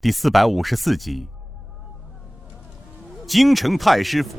第四百五十四集，京城太师府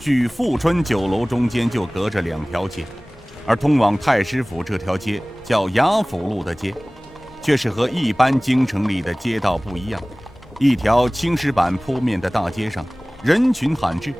距富春酒楼中间就隔着两条街，而通往太师府这条街叫雅府路的街，却是和一般京城里的街道不一样。一条青石板铺面的大街上，人群罕至，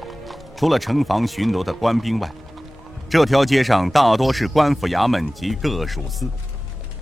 除了城防巡逻的官兵外，这条街上大多是官府衙门及各属司，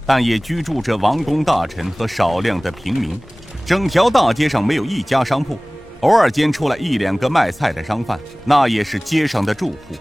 但也居住着王公大臣和少量的平民。整条大街上没有一家商铺，偶尔间出来一两个卖菜的商贩，那也是街上的住户。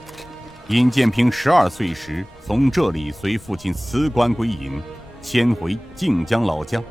尹建平十二岁时从这里随父亲辞官归隐，迁回靖江老家。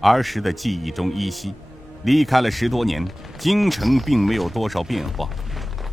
儿时的记忆中依稀，离开了十多年，京城并没有多少变化。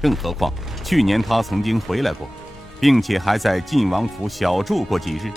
更何况去年他曾经回来过，并且还在晋王府小住过几日。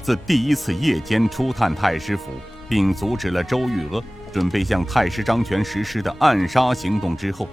自第一次夜间初探太师府。并阻止了周玉娥准备向太师张全实施的暗杀行动之后，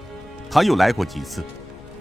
他又来过几次，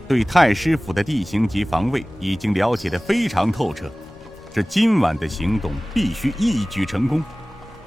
对太师府的地形及防卫已经了解得非常透彻。这今晚的行动必须一举成功，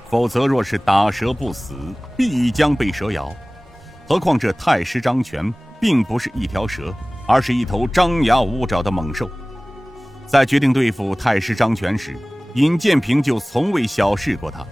否则若是打蛇不死，必将被蛇咬。何况这太师张全并不是一条蛇，而是一头张牙舞爪的猛兽。在决定对付太师张全时，尹建平就从未小视过他。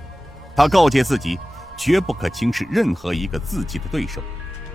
他告诫自己，绝不可轻视任何一个自己的对手，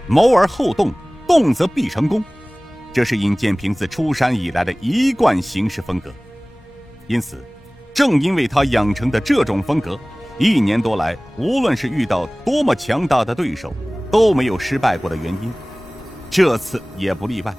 谋而后动，动则必成功。这是尹建平自出山以来的一贯行事风格。因此，正因为他养成的这种风格，一年多来，无论是遇到多么强大的对手，都没有失败过的原因，这次也不例外。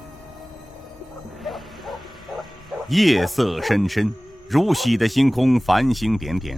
夜色深深，如洗的星空，繁星点点。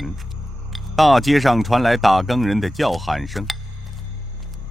大街上传来打更人的叫喊声：“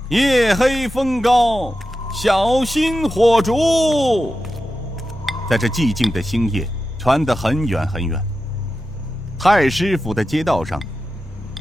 夜黑风高，小心火烛。”在这寂静的星夜，传得很远很远。太师府的街道上，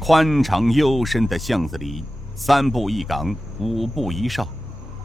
宽敞幽深的巷子里，三步一岗，五步一哨，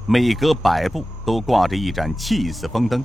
每隔百步都挂着一盏气死风灯，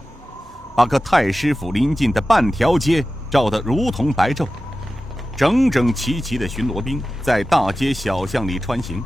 把个太师府临近的半条街照得如同白昼。整整齐齐的巡逻兵在大街小巷里穿行。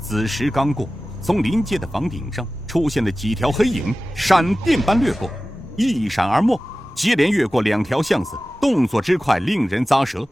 子时刚过，从临街的房顶上出现了几条黑影，闪电般掠过，一闪而没，接连越过两条巷子，动作之快令人咂舌。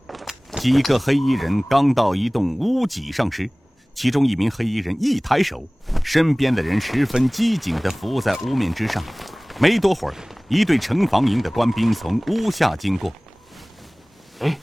几个黑衣人刚到一栋屋脊上时，其中一名黑衣人一抬手，身边的人十分机警地伏在屋面之上。没多会儿，一队城防营的官兵从屋下经过。哎。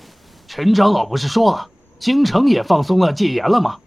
陈长老不是说了，京城也放松了戒严了吗？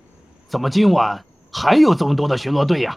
怎么今晚还有这么多的巡逻队呀？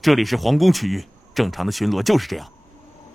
这里是皇宫区域，正常的巡逻就是这样。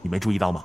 你没注意到吗？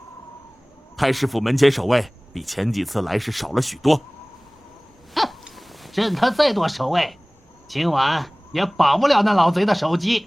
太师府门前守卫比前几次来时少了许多。哼，任他再多守卫，今晚也保不了那老贼的首级。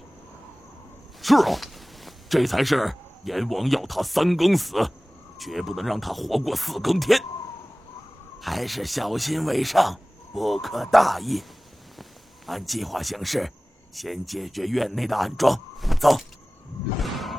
是啊，这才是阎王要他三更死，绝不能让他活过四更天。还是小心为上，不可大意。按计划行事，先解决院内的暗桩。走。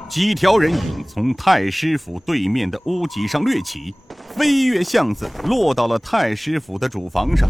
几条人影从太师府对面的屋脊上掠起，飞越巷子，落到了太师府的主房上，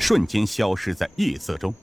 瞬间消失在夜色中。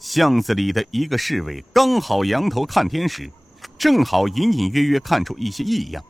巷子里的一个侍卫刚好仰头看天时，正好隐隐约约看出一些异样，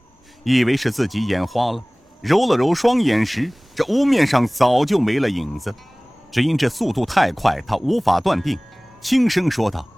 以为是自己眼花了。揉了揉双眼时，这屋面上早就没了影子。只因这速度太快，他无法断定。轻声说道：“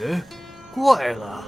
哎，怪了，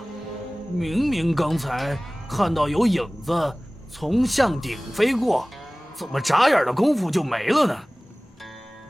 明明刚才看到有影子从向顶飞过，怎么眨眼的功夫就没了呢？”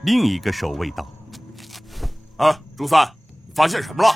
另一个守卫道：“啊，朱三，你发现什么了？”“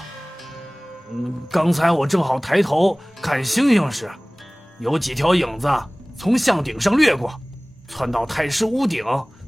嗯，刚才我正好抬头看星星时，有几条影子。”从向顶上掠过，窜到太师屋顶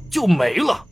就没了。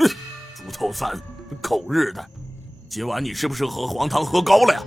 哼，猪头三，狗日的！今晚你是不是和黄汤喝高了呀？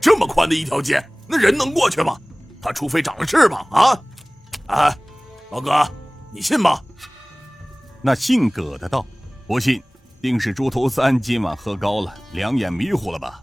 这么宽的一条街，那人能过去吗？他除非长了翅膀啊！哎，老葛，你信吗？那姓葛的道：“不信，定是猪头三今晚喝高了，两眼迷糊了吧？”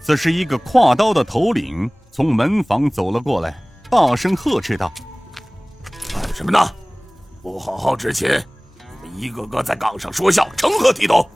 此时，一个挎刀的头领从门房走了过来，大声呵斥道。干什么呢？不好好执勤，你们一个个在岗上说笑，成何体统？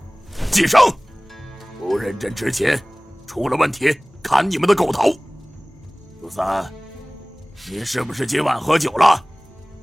计生，不认真执勤，出了问题砍你们的狗头。朱三，你是不是今晚喝酒了？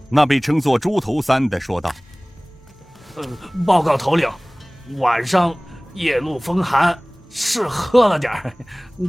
那被称作猪头三的说道。呃，报告头领，晚上夜露风寒，是喝了点儿，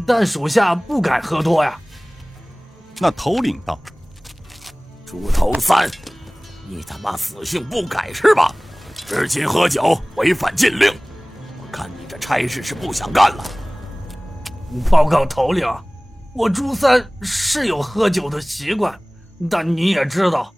但属下不敢喝多呀。那头领道：“猪头三，你他妈死性不改是吧？执勤喝酒违反禁令，我看你这差事是不想干了。”报告头领，我朱三是有喝酒的习惯，但你也知道。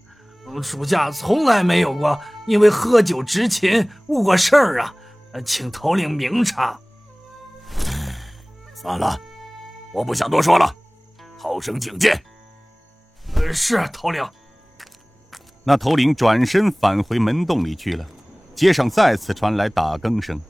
属下从来没有过因为喝酒执勤误过事儿啊，请头领明察。算了，我不想多说了，好生警戒。是头领。那头领转身返回门洞里去了。街上再次传来打更声。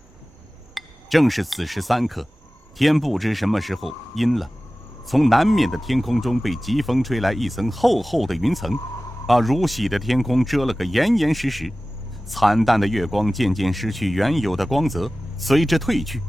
正是此时三刻，天不知什么时候阴了，从南面的天空中被疾风吹来一层厚厚的云层。把如洗的天空遮了个严严实实，惨淡的月光渐渐失去原有的光泽，随之褪去。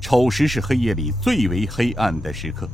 丑时是黑夜里最为黑暗的时刻，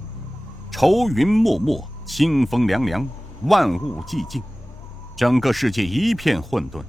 愁云漠漠，清风凉凉，万物寂静，整个世界一片混沌。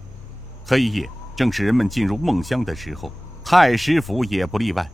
黑夜正是人们进入梦乡的时候，太师府也不例外。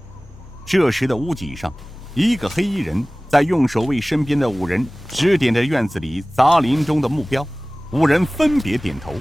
这时的屋脊上，一个黑衣人在用手为身边的五人指点着院子里杂林中的目标。五人分别点头，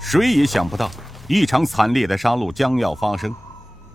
谁也想不到一场惨烈的杀戮将要发生。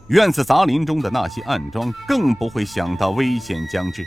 院子杂林中的那些暗桩更不会想到危险将至。